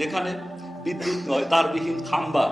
যেখানে বিদ্যুৎ নয় তারবিহীন খাম্বা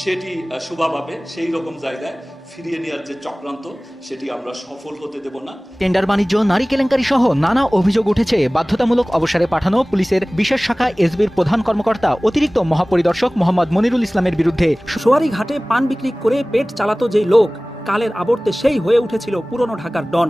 সেটি শোভা পাবে সেই রকম জায়গায় ফিরিয়ে নেওয়ার যে চক্রান্ত সেটি আমরা সফল হতে দেব না। টেন্ডার বাণিজ্য নারী কেলেঙ্কারি সহ নানা অভিযোগ উঠেছে। বাধ্যতামূলক অবসরে পাঠানো পুলিশের বিশেষ শাখা এসবির প্রধান কর্মকর্তা অতিরিক্ত মহাপরিদর্শক মোহাম্মদ মনিরুল ইসলামের বিরুদ্ধে। সোয়ারি ঘাটে পান বিক্রি করে পেট চালাতো যেই লোক কালের আবর্তে সেই হয়ে উঠেছিল পুরনো ঢাকার ডন।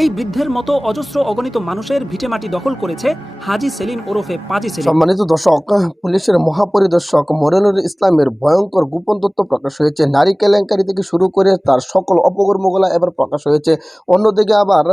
এই বৃদ্ধের মতো অজস্র অগণিত মানুষের ভিটেমাটি দখল করেছে হাজি সেলিম ওরফে পাজি সেলিম। সম্মানিত দর্শক, পুলিশের মহাপরিদর্শক মোরেনুল ইসলামের ভয়ঙ্কর গোপন তথ্য প্রকাশ হয়েছে। নারী কেলেঙ্কারি থেকে শুরু করে তার সকল অপকর্মগুলা এবার প্রকাশ হয়েছে। অন্যদিকে আবার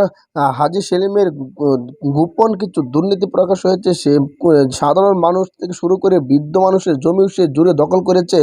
হাজি সেলিমের গোপন কিছু দুর্নীতি প্রকাশ হয়েছে। সে, সাধারণ মানুষ থেকে শুরু করে বৃদ্ধ মানুষের জমি সে জুড়ে দখল করেছে।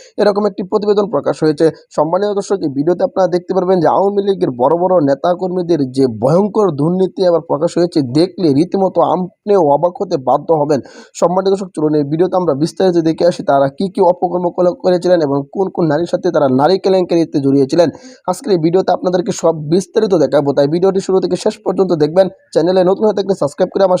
এরকম একটি প্রতিবেদন প্রকাশ হয়েছে। সম্মানীয় দর্শক, এই ভিডিওতে আপনারা দেখতে পারবেন যে আওয়ামী লীগের বড় বড় নেতাকর্মীদের যে ভয়ঙ্কর দুর্নীতি আবার প্রকাশ হয়েছে, দেখলে রীতিমতো আপনিও অবাক হতে বাধ্য হবেন। সম্মানিত দর্শক, চলুন এই ভিডিওতে আমরা বিস্তারিত দেখে আসি, তারা কি কি অপকর্ম করেছিলেন এবং কোন কোন নারীর সাথে তারা নারী কেলেঙ্কারিতে জড়িয়েছিলেন। আজকের এই ভিডিওতে আপনাদেরকে সব বিস্তারিত দেখাবো, তাই ভিডিওটি শুরু থেকে শেষ পর্যন্ত দেখবেন। চ্যানেলে নতুন হয়ে থাকলে সাবস্ক্রাইব করে আমার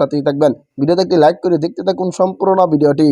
সাথেই থাকবেন। ভিডিওতে একটি লাইক করে দেখতে থাকুন সম্পূর্ণ ভিডিওটি।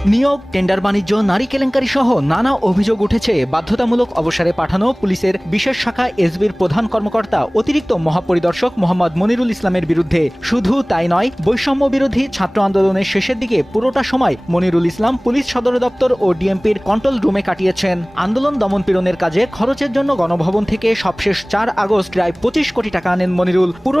নিয়োগ, টেন্ডার বাণিজ্য, নারী কেলেঙ্কারি সহ নানা অভিযোগ উঠেছে। বাধ্যতামূলক অবসরে পাঠানো পুলিশের বিশেষ শাখা এসবির প্রধান কর্মকর্তা অতিরিক্ত মহাপরিদর্শক মোহাম্মদ মনিরুল ইসলামের বিরুদ্ধে। শুধু তাই নয়, বৈষম্য বিরোধী ছাত্র আন্দোলনের শেষের দিকে পুরোটা সময় মনিরুল ইসলাম পুলিশ সদর দপ্তর ও ডিএমপির কন্ট্রোল রুমে কাটিয়েছেন। আন্দোলন দমন পীড়নের কাজে খরচের জন্য গণভবন থেকে সবশেষ চার আগস্ট প্রায় পঁচিশ কোটি টাকা আনেন মনিরুল। পুরো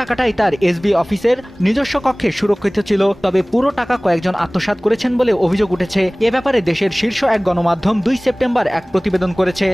টাকাটাই তার এসবি অফিসের নিজস্ব কক্ষে সুরক্ষিত ছিল, তবে পুরো টাকা কয়েকজন আত্মসাৎ করেছেন বলে অভিযোগ উঠেছে। এ ব্যাপারে দেশের শীর্ষ এক গণমাধ্যম দুই সেপ্টেম্বর এক প্রতিবেদন করেছে।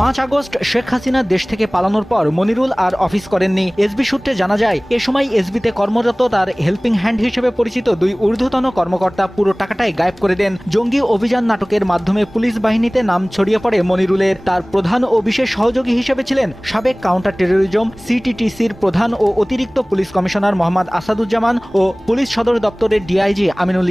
পাঁচ আগস্ট শেখ হাসিনা দেশ থেকে পালানোর পর মনিরুল আর অফিস করেননি। এসবি সূত্রে জানা যায়, এ সময় এসবিতে কর্মরত তার হেল্পিং হ্যান্ড হিসেবে পরিচিত দুই ঊর্ধ্বতন কর্মকর্তা পুরো টাকাটাই গায়েব করে দেন। জঙ্গি অভিযান নাটকের মাধ্যমে পুলিশ বাহিনীতে নাম ছড়িয়ে পড়ে মনিরুলের। তার প্রধান ও বিশেষ সহযোগী হিসেবে ছিলেন সাবেক কাউন্টার টেরোরিজম, সিটিটিসির প্রধান ও অতিরিক্ত পুলিশ কমিশনার মোহাম্মদ আসাদুজ্জামান ও পুলিশ সদর দপ্তরের ডিআইজি আমিনুল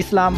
ইসলাম।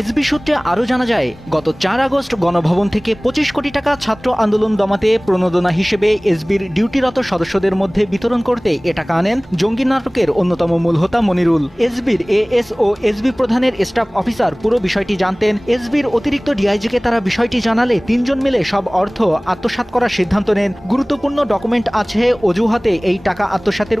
এসবি সূত্রে আরও জানা যায়, গত চার আগস্ট গণভবন থেকে পঁচিশ কোটি টাকা ছাত্র আন্দোলন দমাতে প্রণোদনা হিসেবে এসবির ডিউটিরত সদস্যদের মধ্যে বিতরণ করতে এ টাকা আনেন জঙ্গি নাটকের অন্যতম মূল হোতা মনিরুল। এসবির এএস ও এসবি প্রধানের স্টাফ অফিসার পুরো বিষয়টি জানতেন। এসবির অতিরিক্ত ডিআইজিকে তারা বিষয়টি জানালে তিনজন মিলে সব অর্থ আত্মসাৎ করার সিদ্ধান্ত নেন। গুরুত্বপূর্ণ ডকুমেন্ট আছে অজুহাতে এই টাকা আত্মসাতের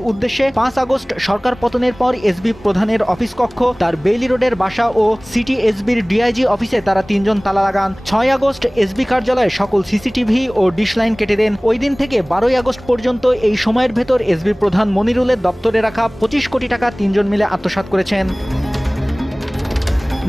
উদ্দেশ্যে পাঁচ আগস্ট সরকার পতনের পর এসবি প্রধানের অফিস কক্ষ, তার বেইলি রোডের বাসা ও সিটি এসবির ডিআইজি অফিসে তারা তিনজন তালা লাগান। ছয় আগস্ট এসবি কার্যালয়ে সকল সিসিটিভি ও ডিশ লাইন কেটে দেন। ওই দিন থেকে বারোই আগস্ট পর্যন্ত এই সময়ের ভেতর এসবি প্রধান মনিরুলের দপ্তরে রাখা পঁচিশ কোটি টাকা তিনজন মিলে আত্মসাত করেছেন।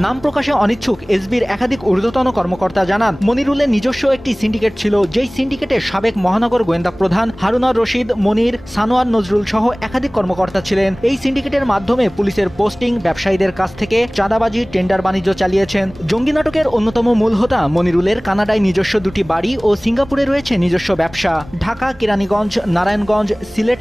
নাম প্রকাশে অনিচ্ছুক এসবির একাধিক ঊর্ধ্বতন কর্মকর্তা জানান, মনিরুলের নিজস্ব একটি সিন্ডিকেট ছিল, যেই সিন্ডিকেটের সাবেক মহানগর গোয়েন্দা প্রধান হারুনার রশিদ, মনির, সানোয়ার নজরুল সহ একাধিক কর্মকর্তা ছিলেন। এই সিন্ডিকেটের মাধ্যমে পুলিশের পোস্টিং, ব্যবসায়ীদের কাছ থেকে চাঁদাবাজি, টেন্ডার বাণিজ্য চালিয়েছেন। জঙ্গি নাটকের অন্যতম মূল হোতা মনিরুলের কানাডায় নিজস্ব দুটি বাড়ি ও সিঙ্গাপুরে রয়েছে নিজস্ব ব্যবসা। ঢাকা, কেরানীগঞ্জ, নারায়ণগঞ্জ, সিলেট,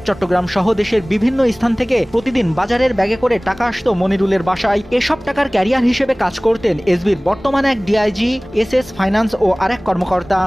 চট্টগ্রাম সহ দেশের বিভিন্ন স্থান থেকে প্রতিদিন বাজারের ব্যাগে করে টাকা আসত মনিরুলের বাসায়। এসব টাকার ক্যারিয়ার হিসেবে কাজ করতেন এসবির বর্তমানে এক ডিআইজি এস এস ফাইন্যান্স ও আরেক কর্মকর্তা।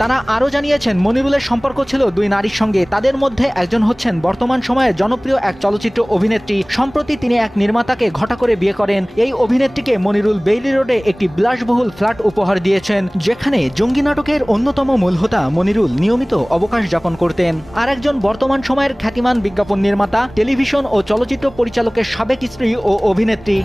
তারা আরও জানিয়েছেন মনিরুলের সম্পর্ক ছিল দুই নারীর সঙ্গে। তাদের মধ্যে একজন হচ্ছেন বর্তমান সময়ে জনপ্রিয় এক চলচ্চিত্র অভিনেত্রী। সম্প্রতি তিনি এক নির্মাতাকে ঘটা করে বিয়ে করেন। এই অভিনেত্রীকে মনিরুল বেইলি রোডে একটি বিলাসবহুল ফ্ল্যাট উপহার দিয়েছেন, যেখানে জঙ্গি নাটকের অন্যতম মূল হোতা মনিরুল নিয়মিত অবকাশ যাপন করতেন। আর একজন বর্তমান সময়ের খ্যাতিমান বিজ্ঞাপন নির্মাতা, টেলিভিশন ও চলচ্চিত্র পরিচালকের সাবেক স্ত্রী ও অভিনেত্রী।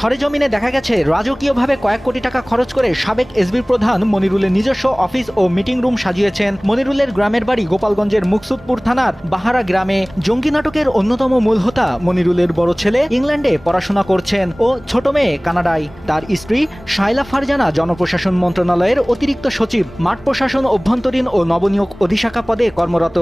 সরেজমিনে দেখা গেছে, রাজকীয়ভাবে কয়েক কোটি টাকা খরচ করে সাবেক এসবি প্রধান মনিরুলের নিজস্ব অফিস ও মিটিং রুম সাজিয়েছেন। মনিরুলের গ্রামের বাড়ি গোপালগঞ্জের মুকসুদপুর থানার বাহারা গ্রামে। জঙ্গি নাটকের অন্যতম মূল হোতা মনিরুলের বড় ছেলে ইংল্যান্ডে পড়াশোনা করছেন ও ছোট মেয়ে কানাডায়। তার স্ত্রী শাইলা ফারজানা জনপ্রশাসন মন্ত্রণালয়ের অতিরিক্ত সচিব। মাঠ প্রশাসন অভ্যন্তরীণ ও নবনিয়োগ অধিশাখা পদে কর্মরত।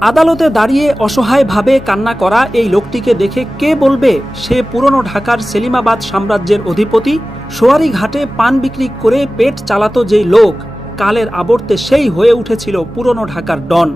আদালতে দাঁড়িয়ে অসহায়ভাবে কান্না করা এই লোকটিকে দেখে কে বলবে সে পুরনো ঢাকার সেলিমাবাদ সাম্রাজ্যের অধিপতি? সোয়ারি ঘাটে পান বিক্রি করে পেট চালাতো যেই লোক, কালের আবর্তে সেই হয়ে উঠেছিল পুরনো ঢাকার ডন।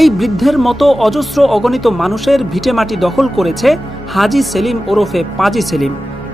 এই বৃদ্ধের মতো অজস্র অগণিত মানুষের ভিটেমাটি দখল করেছে হাজি সেলিম ওরফে পাজি সেলিম।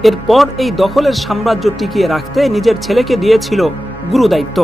এরপর এই দখলের সাম্রাজ্য টিকিয়ে রাখতে নিজের ছেলেকে দিয়েছিল গুরুদায়িত্ব।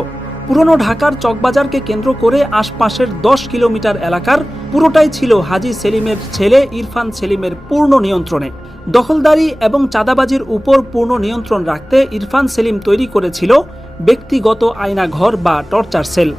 পুরনো ঢাকার চকবাজারকে কেন্দ্র করে আশপাশের দশ কিলোমিটার এলাকার পুরোটাই ছিল হাজি সেলিমের ছেলে ইরফান সেলিমের পূর্ণ নিয়ন্ত্রণে। দখলদারি এবং চাঁদাবাজির উপর পূর্ণ নিয়ন্ত্রণ রাখতে ইরফান সেলিম তৈরি করেছিল ব্যক্তিগত আয়নাঘর বা টর্চার সেল।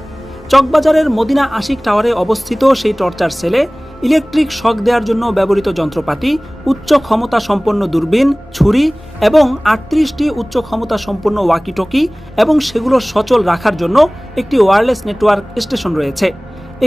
চকবাজারের মদিনা আশিক টাওয়ারে অবস্থিত সেই টর্চার সেলে ইলেকট্রিক শক দেওয়ার জন্য ব্যবহৃত যন্ত্রপাতি, উচ্চ ক্ষমতা সম্পন্ন দূরবীন, ছুরি এবং আটত্রিশটি উচ্চ ক্ষমতা সম্পন্ন ওয়াকিটকি এবং সেগুলো সচল রাখার জন্য একটি ওয়্যারলেস নেটওয়ার্ক স্টেশন রয়েছে।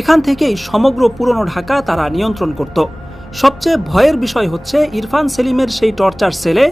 এখান থেকেই সমগ্র পুরনো ঢাকা তারা নিয়ন্ত্রণ করত। সবচেয়ে ভয়ের বিষয় হচ্ছে, ইরফান সেলিমের সেই টর্চার সেলে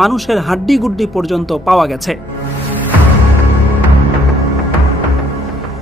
মানুষের হাড্ডিগুড্ডি পর্যন্ত পাওয়া গেছে।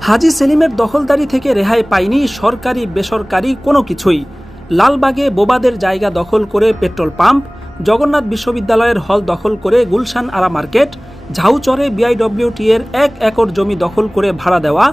হাজি সেলিমের দখলদারি থেকে রেহাই পায়নি সরকারি, বেসরকারি কোনো কিছুই। লালবাগে বোবাদের জায়গা দখল করে পেট্রোল পাম্প, জগন্নাথ বিশ্ববিদ্যালয়ের হল দখল করে গুলশান আরা মার্কেট, ঝাউচরে বিআইডব্লিউটি এর এক একর জমি দখল করে ভাড়া দেওয়া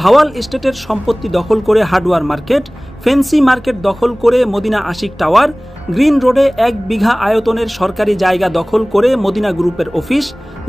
ভাওয়াল এস্টেটের সম্পত্তি দখল করে হার্ডওয়ার মার্কেট, ফেন্সি মার্কেট দখল করে মদিনা আশিক টাওয়ার, গ্রিন রোডে এক বিঘা আয়তনের সরকারি জায়গা দখল করে মদিনা গ্রুপের অফিস,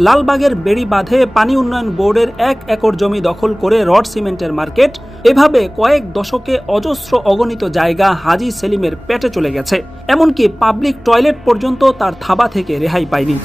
লালবাগের বেড়ি বাঁধে পানি উন্নয়ন বোর্ডের এক একর জমি দখল করে রড সিমেন্টের মার্কেট। এভাবে কয়েক দশকে অজস্র অগণিত জায়গা হাজি সেলিমের পেটে চলে গেছে। এমনকি পাবলিক টয়লেট পর্যন্ত তার থাবা থেকে রেহাই পায়নি।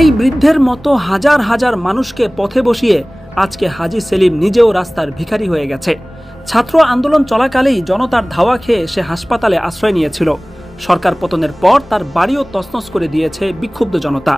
এই বৃদ্ধের মতো হাজার হাজার মানুষকে পথে বসিয়ে আজকে হাজি সেলিম নিজেও রাস্তার ভিখারি হয়ে গেছে। ছাত্র আন্দোলন চলাকালেই জনতার ধাওয়া খেয়ে সে হাসপাতালে আশ্রয় নিয়েছিল। সরকার পতনের পর তার বাড়িও তছনছ করে দিয়েছে বিক্ষুব্ধ জনতা।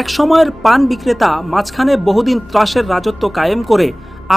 এক সময়ের পান বিক্রেতা মাঝখানে বহুদিন ত্রাসের রাজত্ব কায়েম করে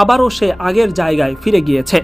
আবারও সে আগের জায়গায় ফিরে গিয়েছে।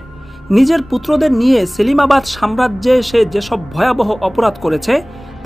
নিজের পুত্রদের নিয়ে সেলিমাবাদ সাম্রাজ্যে সে যেসব ভয়াবহ অপরাধ করেছে,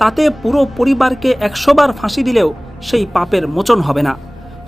তাতে পুরো পরিবারকে একশোবার ফাঁসি দিলেও সেই পাপের মোচন হবে না।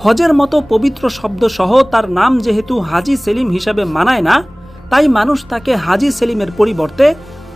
হজের মতো পবিত্র শব্দ সহ তার নাম যেহেতু হাজি সেলিম হিসাবে মানায় না, তাই মানুষ তাকে হাজি সেলিমের পরিবর্তে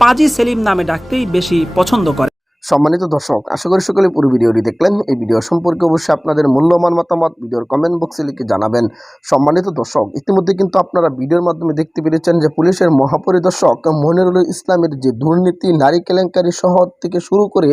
পাজি সেলিম নামে ডাকতেই বেশি পছন্দ করে। সম্মানিত দর্শক, আশা করি সকলে পুরো ভিডিওটি দেখলেন। এই ভিডিও সম্পর্কে অবশ্যই আপনাদের মূল্যবান মতামত ভিডিওর কমেন্ট বক্সে লিখে জানাবেন। সম্মানিত দর্শক, ইতিমধ্যে কিন্তু আপনারা ভিডিওর মাধ্যমে দেখতে পেরেছেন যে পুলিশের মহাপরিদর্শক মনিরুল ইসলামের যে দুর্নীতি, নারী কেলেঙ্কারি সহ থেকে শুরু করে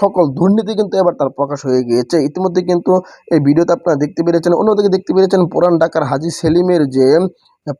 সকল দুর্নীতি কিন্তু এবার তার প্রকাশ হয়ে গিয়েছে। ইতিমধ্যে কিন্তু এই ভিডিওতে আপনারা দেখতে পেরেছেন, অন্যদিকে দেখতে পেরেছেন পুরান ঢাকার হাজি সেলিমের যে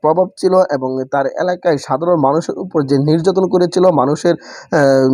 প্রভাব ছিল এবং তার এলাকায় সাধারণ মানুষের উপর যে নির্যাতন করেছিল, মানুষের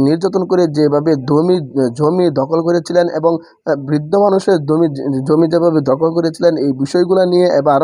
নির্যাতন করে যেভাবে জমি জমি দখল করেছিলেন এবং বৃদ্ধ মানুষের জমি জমি যেভাবে দখল করেছিলেন, এই বিষয়গুলো নিয়ে এবার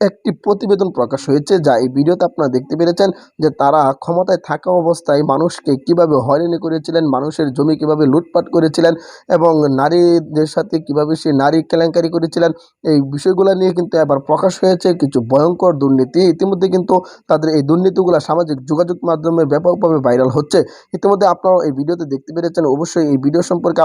একটি প্রতিবেদন প্রকাশ হয়েছে, যা এই ভিডিওতে আপনারা দেখতে পেরেছেন যে তারা ক্ষমতায় থাকা অবস্থায় মানুষকে কীভাবে হয়রানি করেছিলেন, মানুষের জমি কীভাবে লুটপাট করেছিলেন এবং নারীদের সাথে কীভাবে সে নারী কেলেঙ্কারি করেছিলেন, এই বিষয়গুলো নিয়ে কিন্তু এবার প্রকাশ হয়েছে। কিছু ভয়ঙ্কর দুর্নীতি ইতিমধ্যে কিন্তু তাদের এই দুর্নীতিগুলো সামাজিক যোগাযোগ মাধ্যমে ব্যাপকভাবে ভাইরাল হচ্ছে। ইতিমধ্যে আপনারাও এই ভিডিওতে দেখতে পেরেছেন, অবশ্যই এই ভিডিও সম্পর্কে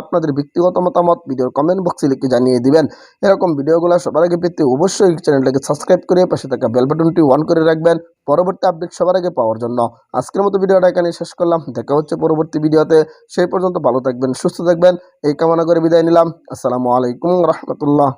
আপনাদের ব্যক্তিগত মতামত ভিডিওর কমেন্ট বক্সে লিখে জানিয়ে দিবেন। এরকম ভিডিওগুলো সবার আগে পেতে অবশ্যই চ্যানেলটাকে সাবস্ক্রাইব করে পাশে থাকা বেল বাটনটি অন করে রাখবেন। পরবর্তী আপডেট সবার আগে পাওয়ার জন্য আজকের মতো ভিডিওটা এখানে শেষ করলাম। দেখা হচ্ছে পরবর্তী ভিডিওতে। সেই পর্যন্ত ভালো থাকবেন, সুস্থ থাকবেন। এই কামনা করে বিদায় নিলাম। আসসালামু আলাইকুম রহমতুল্লাহ।